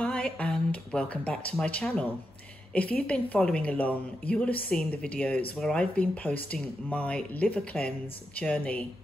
Hi and welcome back to my channel. If you've been following along, you will have seen the videos where I've been posting my liver cleanse journey.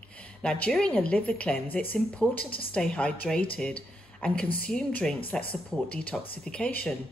Now during a liver cleanse, it's important to stay hydrated and consume drinks that support detoxification.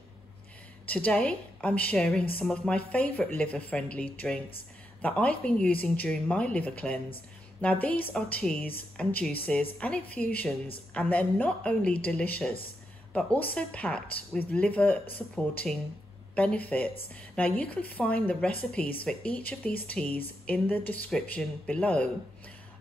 Today, I'm sharing some of my favourite liver-friendly drinks that I've been using during my liver cleanse. Now these are teas and juices and infusions and they're not only delicious, but also packed with liver supporting benefits. Now you can find the recipes for each of these teas in the description below,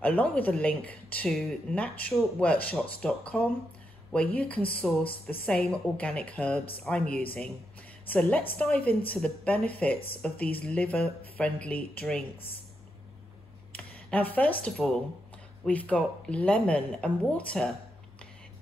along with a link to naturalworkshops.com where you can source the same organic herbs I'm using. So let's dive into the benefits of these liver friendly drinks. Now, first of all, we've got lemon and water.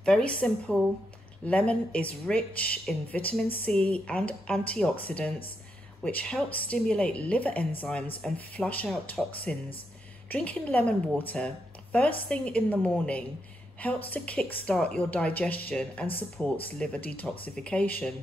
Very simple, Lemon is rich in vitamin C and antioxidants, which help stimulate liver enzymes and flush out toxins. Drinking lemon water first thing in the morning helps to kickstart your digestion and supports liver detoxification.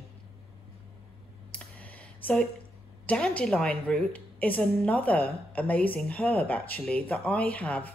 So, dandelion root is another amazing herb actually that I have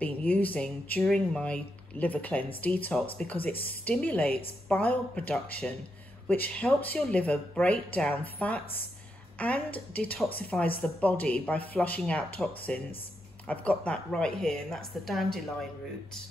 been using during my liver cleanse detox because it stimulates bile production, which helps your liver break down fats and detoxifies the body by flushing out toxins. I've got that right here, and that's the dandelion root.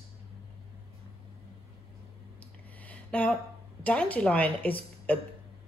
Now, dandelion is a,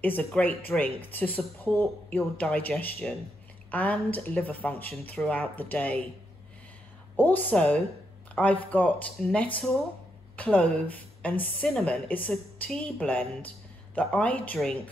is a great drink to support your digestion and liver function throughout the day. Also, I've got nettle, clove, and cinnamon. It's a tea blend that I drink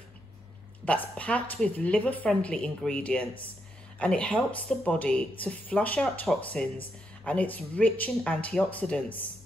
that's packed with liver friendly ingredients and it helps the body to flush out toxins and it's rich in antioxidants.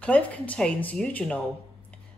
Clove contains eugenol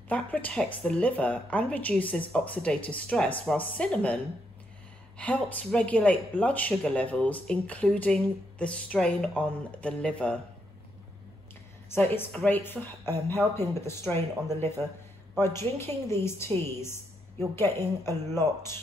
that protects the liver and reduces oxidative stress, while cinnamon helps regulate blood sugar levels, including the strain on the liver. So it's great for um, helping with the strain on the liver. By drinking these teas, you're getting a lot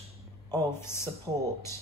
of support.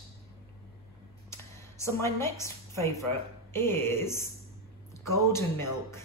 So my next favourite is golden milk.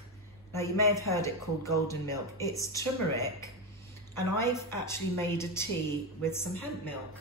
Now you may have heard it called golden milk. It's turmeric and I've actually made a tea with some hemp milk.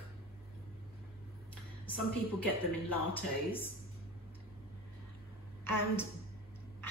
Some people get them in lattes and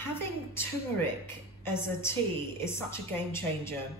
having turmeric as a tea is such a game changer.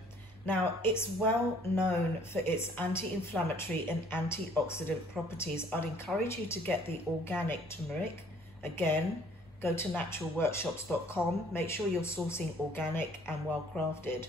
Now, it's well known for its anti-inflammatory and antioxidant properties. I'd encourage you to get the organic turmeric. Again, go to naturalworkshops.com. Make sure you're sourcing organic and well crafted.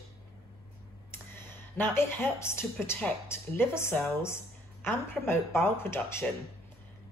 Now, it helps to protect liver cells and promote bile production.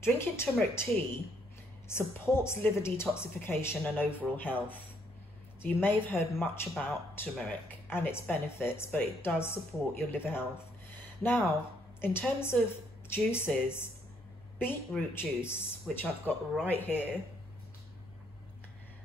Drinking turmeric tea supports liver detoxification and overall health. So you may have heard much about turmeric and its benefits, but it does support your liver health. Now, in terms of juices, beetroot juice, which I've got right here,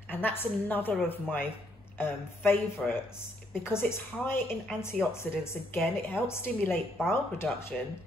and that's another of my um, favorites because it's high in antioxidants. Again, it helps stimulate bile production.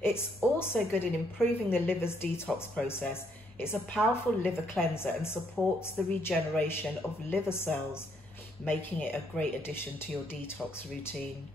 It's also good in improving the liver's detox process it's a powerful liver cleanser and supports the regeneration of liver cells, making it a great addition to your detox routine.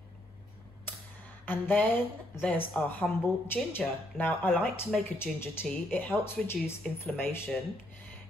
And then there's our humble ginger. Now, I like to make a ginger tea. It helps reduce inflammation.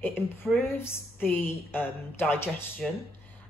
It improves the um, digestion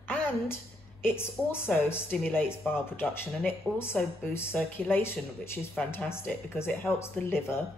and it also stimulates bile production and it also boosts circulation, which is fantastic because it helps the liver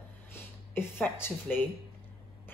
effectively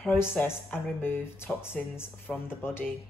process and remove toxins from the body.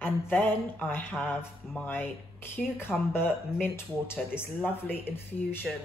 And then I have my cucumber mint water, this lovely infusion.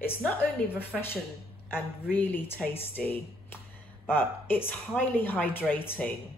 It's not only refreshing and really tasty, but it's highly hydrating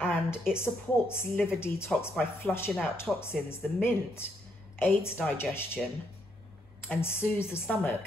and it supports liver detox by flushing out toxins. The mint aids digestion and soothes the stomach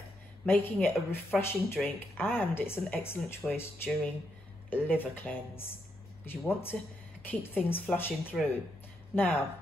making it a refreshing drink and it's an excellent choice during liver cleanse because you want to keep things flushing through. Now,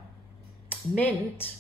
mint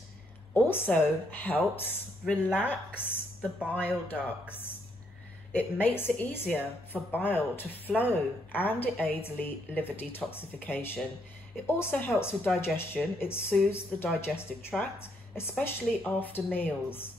Also helps relax the bile ducts. It makes it easier for bile to flow and it aids liver detoxification. It also helps with digestion. It soothes the digestive tract, especially after meals.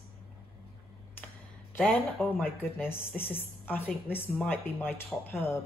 Then, oh my goodness, this is, I think this might be my top herb.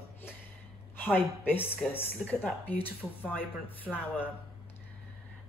Hibiscus. Look at that beautiful, vibrant flower.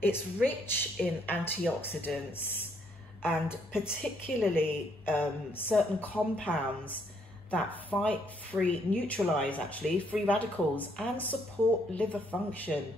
It's rich in antioxidants and particularly um, certain compounds that fight free, neutralize actually, free radicals and support liver function.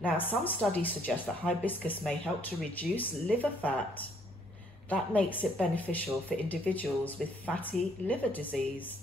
Now, some studies suggest that hibiscus may help to reduce liver fat that makes it beneficial for individuals with fatty liver disease.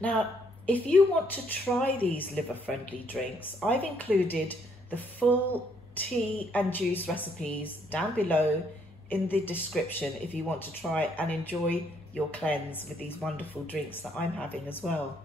Now, if you want to try these liver-friendly drinks, I've included the full tea and juice recipes down below in the description if you want to try and enjoy your cleanse with these wonderful drinks that I'm having as well.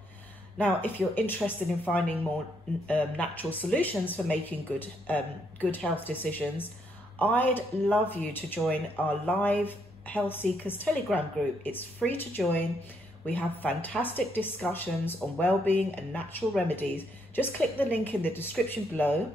Now, if you're interested in finding more um, natural solutions for making good, um, good health decisions, I'd love you to join our live Health Seekers Telegram group. It's free to join. We have fantastic discussions on well-being and natural remedies. Just click the link in the description below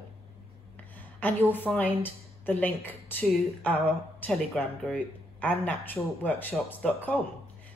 and you'll find the link to our Telegram group and naturalworkshops.com.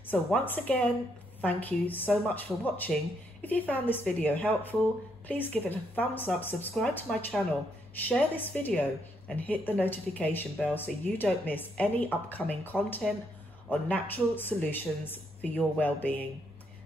So once again, thank you so much for watching. If you found this video helpful, please give it a thumbs up, subscribe to my channel, share this video and hit the notification bell so you don't miss any upcoming content on natural solutions for your well-being.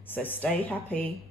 So stay happy,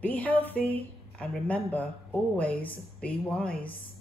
be healthy, and remember, always be wise.